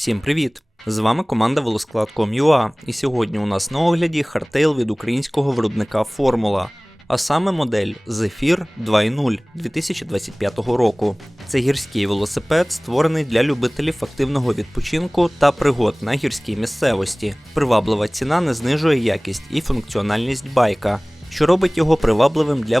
Всім привіт! З вами команда Велосклад.com.ua і сьогодні у нас на огляді хардтейл від українського виробника Формула, а саме модель Zephyr 2.0 2025 року. Це гірський велосипед, створений для любителів активного відпочинку та пригод на гірській місцевості. Приваблива ціна не знижує якість і функціональність байка. Що робить його привабливим для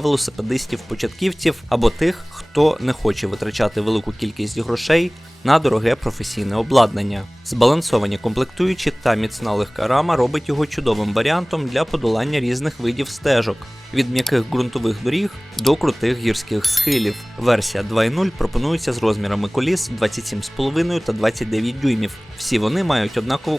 велосипедистів-початківців або тих, хто не хоче витрачати велику кількість грошей на дороге професійне обладнання. Збалансовані комплектуючі та міцна легка рама робить його чудовим варіантом для подолання різних видів стежок. Від м'яких ґрунтових доріг до крутих гірських схилів. Версія 2.0 пропонується з розмірами коліс 27,5 та 29 дюймів. Всі вони мають однакову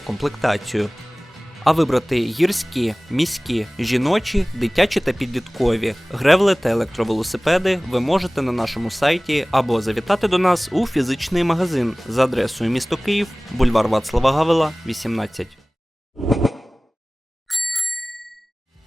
комплектацію. А вибрати гірські, міські, жіночі, дитячі та підліткові, гревли та електровелосипеди ви можете на нашому сайті або завітати до нас у фізичний магазин за адресою місто Київ, бульвар Вацлава Гавела, 18.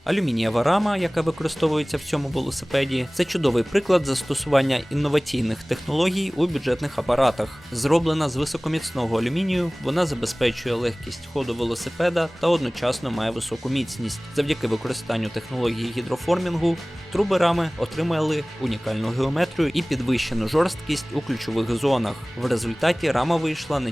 Алюмінієва рама, яка використовується в цьому велосипеді, це чудовий приклад застосування інноваційних технологій у бюджетних апаратах. Зроблена з високоміцного алюмінію, вона забезпечує легкість ходу велосипеда та одночасно має високу міцність. Завдяки використанню технології гідроформінгу труби рами отримали унікальну геометрію і підвищену жорсткість у ключових зонах. В результаті рама вийшла не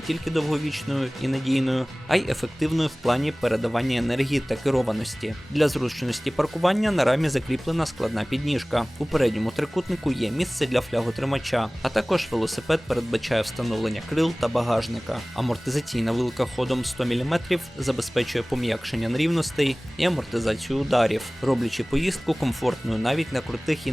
тільки довговічною і надійною, а й ефективною в плані передавання енергії та керованості. Для зручності паркування на рамі закріплена складна підніжка. У передньому трикутнику є місце для фляготримача, а також велосипед передбачає встановлення крил та багажника. Амортизаційна вилка ходом 100 мм забезпечує пом'якшення нерівностей і амортизацію ударів, роблячи поїздку комфортною навіть на крутих і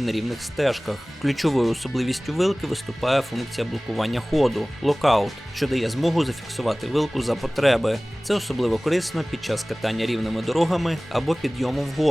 нерівних стежках. Ключовою особливістю вилки виступає функція блокування ходу локаут, що дає змогу зафіксувати вилку за потреби. Це особливо корисно під час катання рівними дорогами або підйому вгору,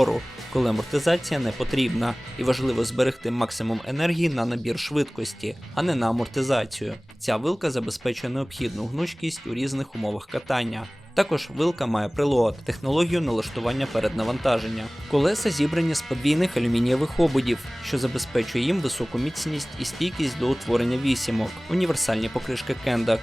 коли амортизація не потрібна, і важливо зберегти максимум енергії на набір швидкості, а не на амортизацію. Ця вилка забезпечує необхідну гнучкість у різних умовах катання. Також вилка має прилот, технологію налаштування переднавантаження. Колеса зібрані з подвійних алюмінієвих ободів, що забезпечує їм високу міцність і стійкість до утворення вісімок. Універсальні покришки Kenda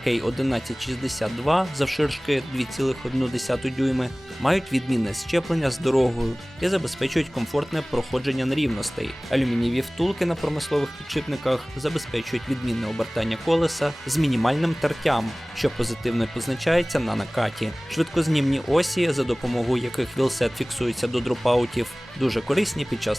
K1162 завширшки 2,1 дюйми мають відмінне щеплення з дорогою і забезпечують комфортне проходження нерівностей. Алюмінієві втулки на промислових підшипниках забезпечують відмінне обертання колеса з мінімальним тертям, що позитивно позначається на накаті. Швидкознімні осі, за допомогою яких вілсет фіксується до дропаутів, дуже корисні під час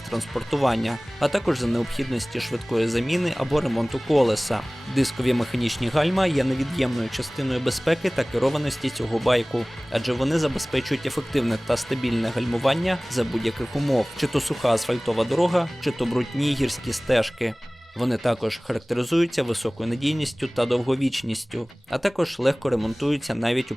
транспортування, а також за необхідності швидкої заміни або ремонту колеса. Дискові механічні гальма є невід'ємною частиною безпеки та керованості цього байку, адже вони забезпечують ефективне та стабільне гальмування за будь-яких умов, чи то суха асфальтова дорога, чи то брудні гірські стежки. Вони також характеризуються високою надійністю та довговічністю, а також легко ремонтуються навіть у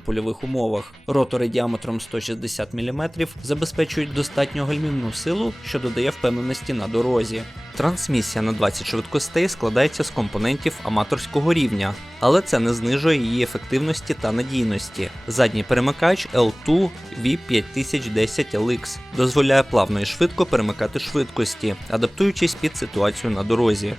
польових умовах. Ротори діаметром 160 мм забезпечують достатньо гальмівну силу, що додає впевненості на дорозі. Трансмісія на 20 швидкостей складається з компонентів аматорського рівня, але це не знижує її ефективності та надійності. Задній перемикач L2 V5010LX дозволяє плавно і швидко перемикати швидкості, адаптуючись під ситуацію на дорозі.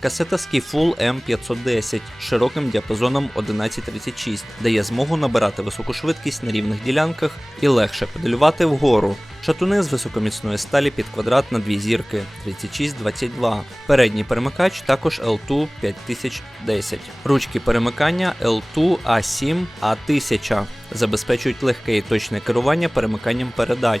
Касета Skifull M510 з широким діапазоном 1136 дає змогу набирати високу швидкість на рівних ділянках і легше педалювати вгору. Шатуни з високоміцної сталі під квадрат на дві зірки 3622. Передній перемикач також L2 5010. Ручки перемикання L2 A7 A1000 забезпечують легке і точне керування перемиканням передач.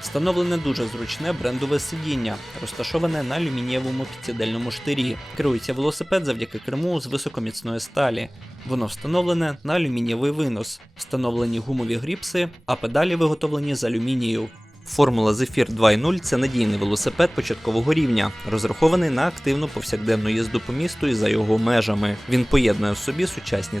Встановлене дуже зручне брендове сидіння, розташоване на алюмінієвому підсідельному штирі. Керується велосипед завдяки керму з високоміцної сталі. Воно встановлене на алюмінієвий винос, встановлені гумові гріпси, а педалі виготовлені з алюмінію. Формула Zephyr 2.0 це надійний велосипед початкового рівня, розрахований на активну повсякденну їзду по місту і за його межами. Він поєднує в собі сучасні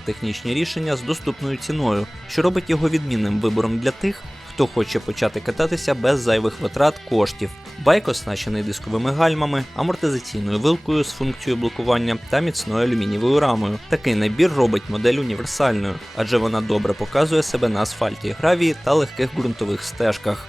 технічні рішення з доступною ціною, що робить його відмінним вибором для тих, хто хоче почати кататися без зайвих витрат коштів. Байк оснащений дисковими гальмами, амортизаційною вилкою з функцією блокування та міцною алюмінієвою рамою. Такий набір робить модель універсальною, адже вона добре показує себе на асфальті, гравії та легких ґрунтових стежках.